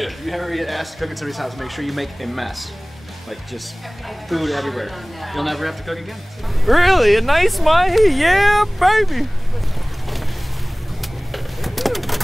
If you ever get asked to cook at somebody's house, make sure you make a mess. Like just food everywhere. You'll never have to cook again. Really? A nice mahi? Yeah, baby.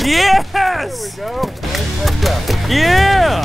Yes! Go. Yeah!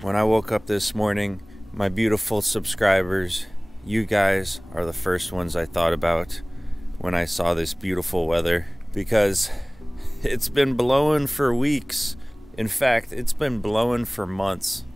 When I woke up this morning, my beautiful subscribers, you guys are the first ones I thought about when I saw this beautiful weather because it's been blowing for weeks. In fact, it's been blowing for months.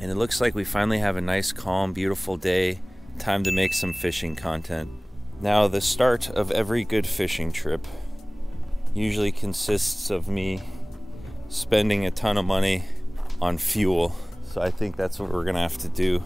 And it looks like we finally have a nice, calm, beautiful day. Time to make some fishing content. Now, the start of every good fishing trip usually consists of me spending a ton of money on fuel. So I think that's what we're gonna have to do.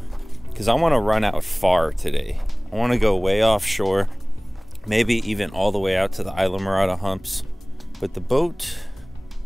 Because I wanna run out far today. I wanna go way offshore, maybe even all the way out to the Islamorada humps. But the boat,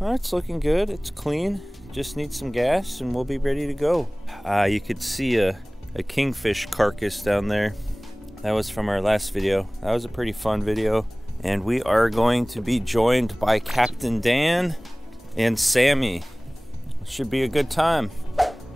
oh, it's looking good. It's clean. Just needs some gas and we'll be ready to go. Uh, you could see a, a kingfish carcass down there. That was from our last video. That was a pretty fun video. And we are going to be joined by Captain Dan and Sammy. Should be a good time.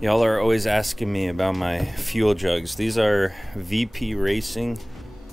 Y'all are always asking me about my fuel jugs. These are VP Racing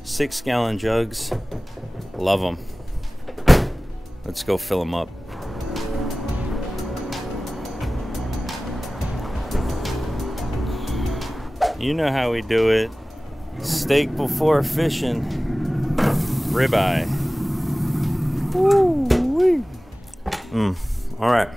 six gallon jugs. Love them. Let's go fill them up. You know how we do it. Steak before fishing. Ribeye. Mmm. All right.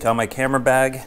Got my camera bag.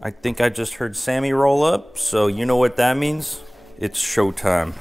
I think I just heard Sammy roll up, so you know what that means. It's showtime.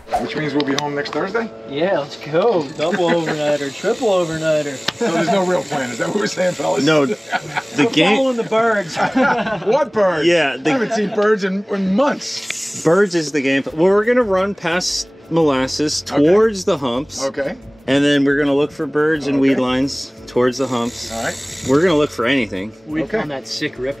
Which means we'll be home next Thursday? Yeah, let's go. Double overnighter, triple overnighter. So there's no real plan. Is that what we're saying, fellas? No, the game. Following the birds. What birds? Yeah, the- I haven't seen birds in, in months. Birds is the game. Well, we're gonna run past molasses towards the humps, Okay. and then we're gonna look for birds and weed lines towards the humps. All right. We're gonna look for anything. we Okay. found that sick rip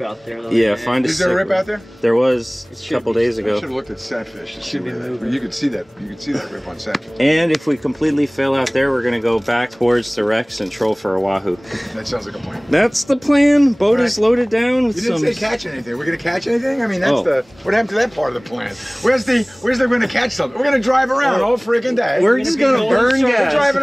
out there. Though, Yeah, find a Is there a sick rip out there? There was a couple be. days I ago. should have looked at Satfish. to see Should be moving. You could see that. You could see that rip on Satfish. And if we completely fail out there, we're gonna go back towards the wrecks and troll for a wahoo. That sounds like a plan. That's the plan. Boat is loaded down with You didn't some. say catch anything. We're gonna catch anything? I mean, that's Oh. the what happened to that part of the plan? Where's the where's the gonna catch something? We're gonna drive around all freaking day. We're just gonna going burn circles. We're driving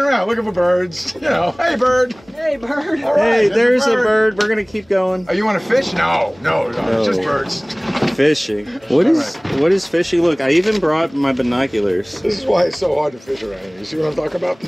around looking for birds. You know, hey bird. Hey, bird. All right, Hey, there's there's a bird. We're gonna keep going. Oh, you want to fish? No, no, no, No. it's just birds. Fishing. What is what is fishing? Look, I even brought my binoculars. This is why it's so hard to fish around here. You see what I'm talking about?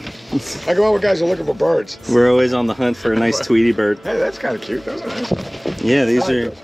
I go out with guys who are looking for birds. We're always on the hunt for a nice Tweety bird. Hey, that's kind of cute. Those are nice. Yeah, these like are. those.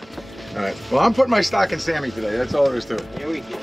All right. Well, I'm putting my stock in Sammy today. That's all there is to it. Here we go.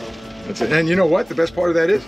That's it. And you know what? The best part of that is,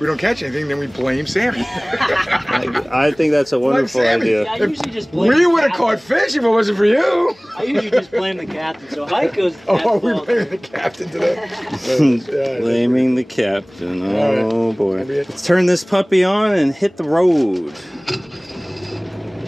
we don't catch anything, then we blame Sammy. I, I think that's a wonderful Sammy. idea. I usually just blame we the would have caught fish if it wasn't for you. I usually just blame the captain. So Heiko's. Oh, at we fault. blaming the captain today. Blaming the captain. Oh boy. Let's turn this puppy on and hit the road.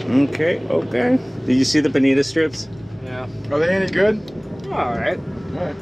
Okay, okay. Did you see the bonita strips? Yeah. Are they any good? All right. All right.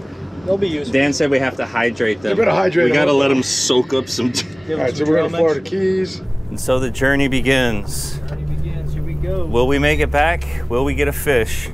They'll be useful. Dan said we have to hydrate them. You better hydrate We them gotta up. let them soak up some. Give All them right, so some we're going to Florida Keys. And so the journey begins. Journey begins. Here we go. Will we make it back? Will we get a fish?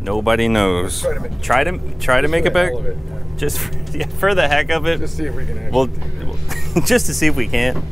Nobody knows. Try to make- Try to try to make it back. It. Just for, yeah, for the heck of it. Just see if we can. Well, just to see if we can.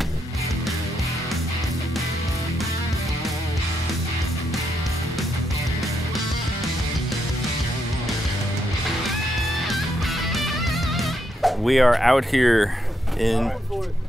We are out here in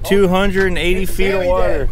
280 feet of water.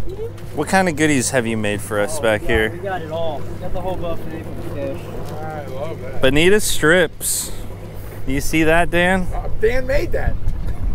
What kind of goodies have you made for us back We here? got it all. We got the whole buffet of fish. I love that. Bonita strips. You see that, Dan? Oh, Dan made that.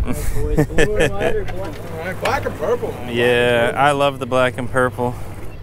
Oh, Boys, blue and white or black? All right, black and purple. Yeah, I love the black and purple.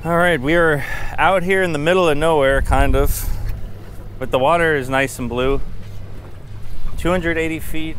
All right, we are out here in the middle of nowhere, kind of, but the water is nice and blue. 280 feet,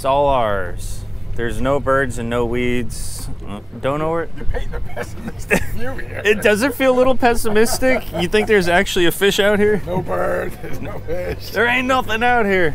it's all ours. There's no birds and no weeds. Uh, Don't know where. You're painting a pessimistic view here. It doesn't feel a little pessimistic. You think there's actually a fish out here? No bird. There's no fish. There ain't nothing out here.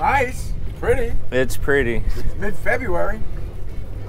Nice. Pretty. It's pretty. It's mid-February.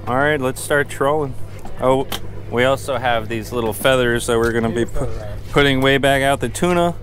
All right, let's start trolling. Oh, We also have these little feathers that we're gonna be pu- putting way back out the tuna.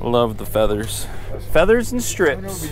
Love the feathers. Feathers and strips.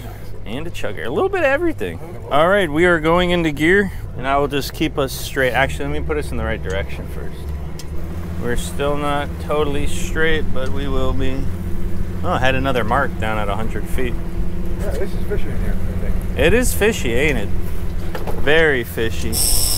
And a chugger. A little bit of everything. All right, we are going into gear and I will just keep us straight. Actually, let me put us in the right direction first. We're still not totally straight, but we will be. Oh, I had another mark down at 100 feet. Yeah, this is fishy in here. I think. It is fishy, ain't it? Very fishy.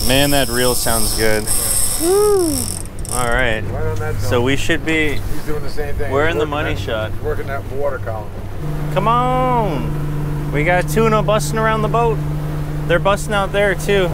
Man, that reel sounds good. All right. Right on that. So we should be. He's doing the same thing. We're He's in the money that- shot. Working that water column. Come on. We got tuna busting around the boat. They're busting out there too.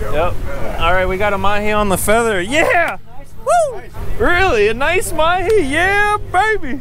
Yep. All right, we got a mahi on the feather. Yeah. Woo! Really, a nice mahi. Yeah, baby.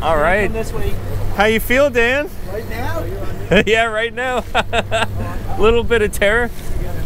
All right. This week. How you feel, Dan? Right now? yeah, right now. A Little bit of terror.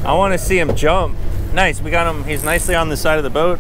I want to see him jump. Nice. We got him. He's nicely on the side of the boat.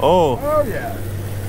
Oh. Oh yeah.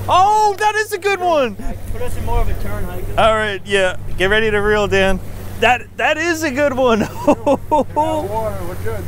Oh, that is a good one. Put us in more of a turn Heiko. All right, yeah. Get ready to reel, Dan. That that is a good one. Good.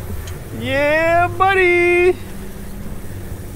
yeah, buddy.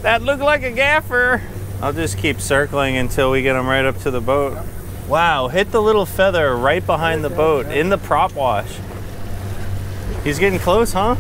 That looked like a gaffer. I'll just keep circling until we get him right up to the boat. Wow, hit the little feather right behind the boat in the prop wash. He's getting close, huh?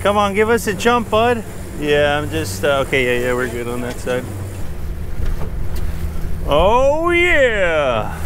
Come on, give us a jump, bud. Yeah, I'm just uh, okay. Yeah, yeah, we're good on that side. Oh yeah.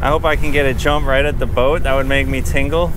I hope I can get a jump right at the boat. That would make me tingle.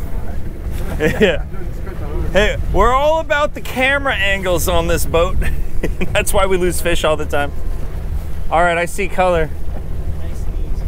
yeah. Hey, we're all about the camera angles on this boat. That's why we lose fish all the time. All right, I see color.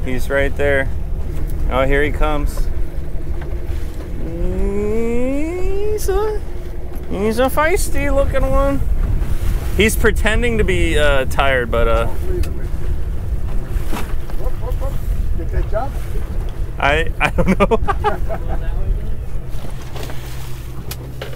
He's right there. Oh, here he comes. He's a, he's a feisty looking one. He's pretending to be uh, tired, but uh. I I don't know.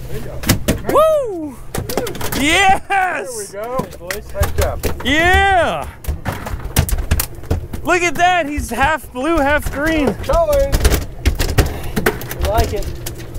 There you go. Woo! Yes! There we go. Nice job. Yeah! Look at that. He's half blue, half green. Colors. I like it.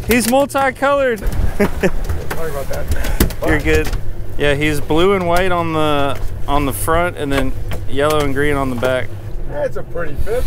He's multicolored. Sorry about that. You're good. Yeah, he's blue and white on the on the front and then yellow and green on the back. That's a pretty fish.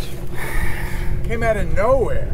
Came out of nowhere.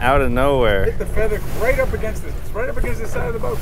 Out of nowhere. Hit the feather right up against the right up against the side of the boat.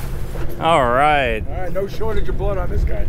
All right. All right, no shortage of blood on this guy.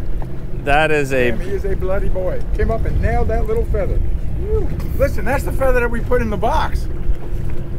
That is Damn, a he is a bloody boy. Came up and nailed that little feather. Whew. Listen, that's the feather that we put in the box.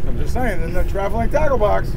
I'm just saying, in the traveling tackle box.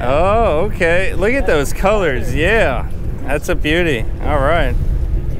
Oh, okay. Look at those colors. Yeah. That's a beauty. All right.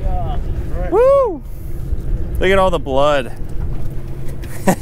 All right. Woo! Look at all the blood. all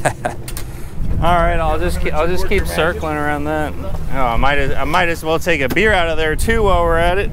right, I'll just keep, I'll just keep circling around that. Oh, I might as, I might as well take a beer out of there too while we're at it.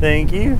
Thank you.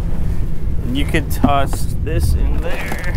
And you could toss this in there.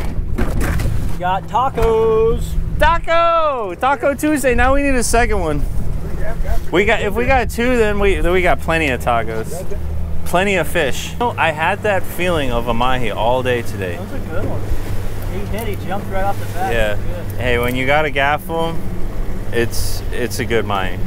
Got tacos. Taco! Taco Tuesday. Now we need a second one. We got if we got two, then we then we got plenty of tacos, plenty of fish. Oh, I had that feeling of a mahi all day today. That was a good one. He did. He jumped right off the bat. Yeah. Good. Hey, when you got a gaffle, it's it's a good mahi.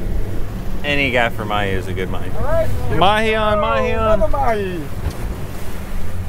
Any gaffer mahi is a good mahi. All right. Mahi on, mahi on. Another mahi.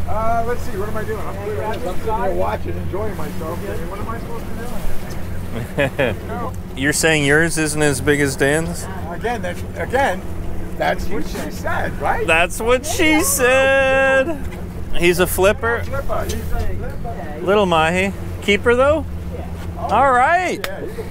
Uh, let's see. What am I doing? I'm, doing this. I'm sitting here watching, enjoying myself. I mean, what am I supposed to do? You're saying yours isn't as big as Dan's? Again, that's again. That's what she said, right? That's what she said. He's a flipper. Flipper. He's a flipper. Little mahi. Keeper though? All right. Yeah, he's a-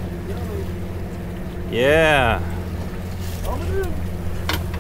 Yeah. coming in.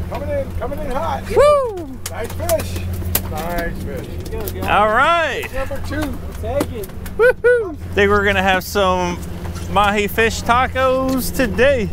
Coming in. Coming in hot. Woo! Nice fish. Nice fish. Go, go. All right. Number two. Take it. Woohoo! Think we're gonna have some mahi fish tacos today.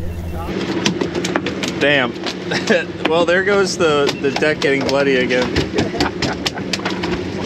Damn. well, there goes the, the deck getting bloody again.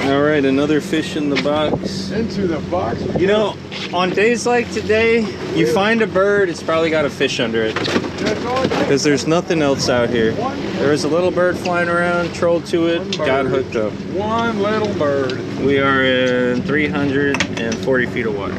All right, another fish in the box. Into the box. You know, on days like today, you find a bird, it's probably got a fish under it. That's all it takes. Because there's nothing else out here. There was a little bird flying around, trolled to it, got hooked up. One little bird. We are in 340 feet of water.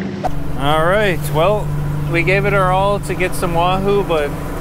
All right, well, we gave it our all to get some wahoo, but Gave it all.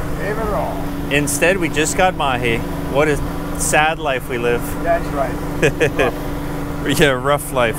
Instead we just got mahi. What a sad life we live. That's right. yeah, rough life.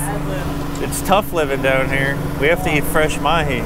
It's tough living down here. We have to eat fresh mahi.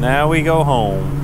Now we go home.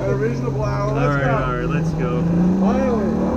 At a reasonable hour. Let's go. right, let's go. Finally,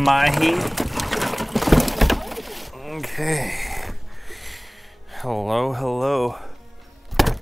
Mahi. Okay. Hello, hello.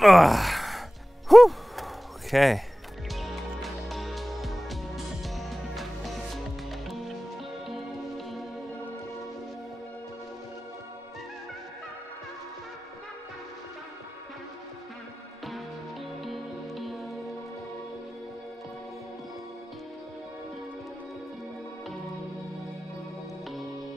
Ah. Whew. Okay.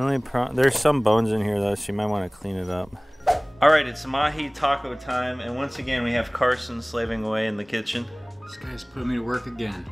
The Only pro- there's some bones in here though, so you might want to clean it up. All right, it's Mahi taco time, and once again we have Carson slaving away in the kitchen. This guy's putting me to work again.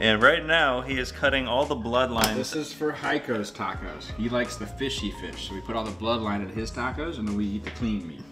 And right now he is cutting all the bloodlines. This is for Heiko's tacos. He likes the fishy fish, so we put all the bloodline in his tacos, and then we eat the clean meat.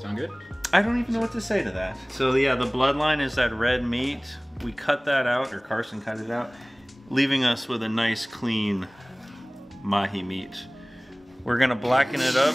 Sound good? I don't even know what to say to that. So yeah, the bloodline is that red meat. We cut that out, or Carson cut it out, leaving us with a nice clean mahi meat. We're gonna blacken it up.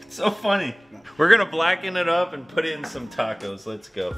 it's so funny. We're gonna blacken it up and put in some tacos. Let's go.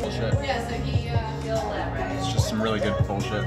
Bullshit. Yeah, so he, uh, he'll let, right? It's just some really good bullshit.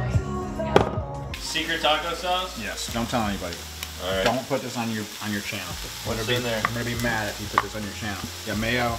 Secret taco sauce? Yes. Don't tell anybody. All right. Don't put this on your on your channel. I'm What's gonna be, in there? I'm gonna be mad if you put this on your channel. Yeah, mayo,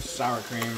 sour cream,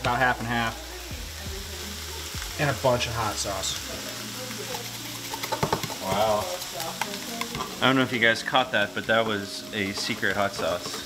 about half and half, and a bunch of hot sauce. Wow. I don't know if you guys caught that, but that was a secret hot sauce.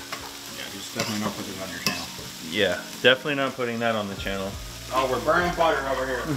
Yeah, just definitely don't put this on your channel. Yeah, definitely not putting that on the channel. Oh, we're burning butter over here. Ow,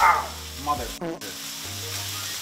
ah, mother.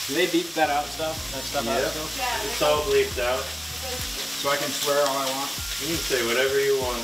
Do they beep that out stuff? That stuff out Yeah. It's all bleeped out. So I can swear all I want. You can say whatever you want.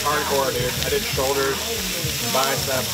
Hardcore, dude. I did shoulders, biceps.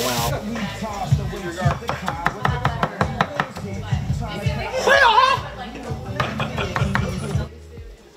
Wow.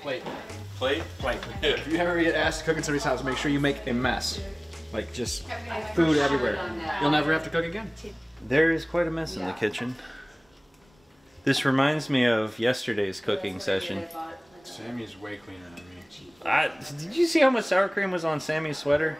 Plate. Plate? Plate. If you ever get asked to cook at somebody's house, make sure you make a mess. Like just food everywhere. You'll never have to cook again. There is quite a mess in the kitchen. This reminds me of yesterday's cooking session. Sammy's way cleaner than me. I, did you see how much sour cream was on Sammy's sweater?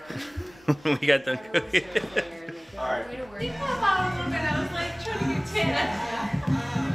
when we got done cooking. Alright. He pulled out a little bit, I was like trying to get tan.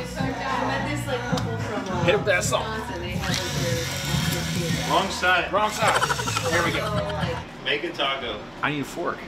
It's so dumb. I met this like couple from uh, Hit that song. Wisconsin, they have like their, Wrong side. Wrong side. Here we go. Make a taco. I need a fork.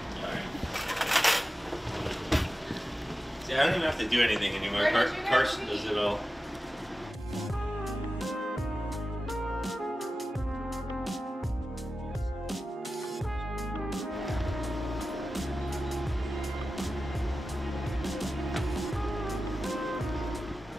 See, I don't even have to do anything anymore. Car- did you guys Carson does it all.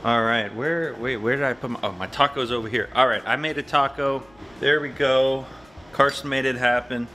All right, where, wait, where did I put my, oh, my taco's over here. All right, I made a taco. There we go. Carson made it happen.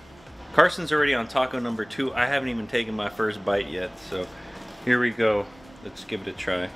Carson's already on taco number two. I haven't even taken my first bite yet, so here we go. Let's give it a try.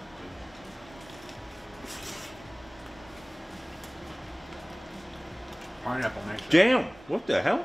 Pineapple makes it. Damn, what the hell?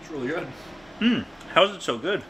It's really good. Mmm, how's it so good?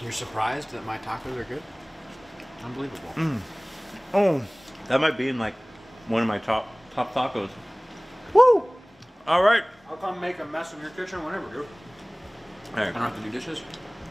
You're surprised that my tacos are good? Unbelievable. Mmm. Oh, that might be in like one of my top top tacos. Woo! All right. I'll come make a mess in your kitchen whenever, dude. All I don't have to do dishes.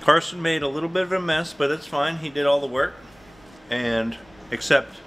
Carson made a little bit of a mess, but it's fine. He did all the work, and except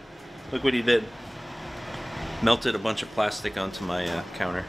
Look what he did. Melted a bunch of plastic onto my uh, counter.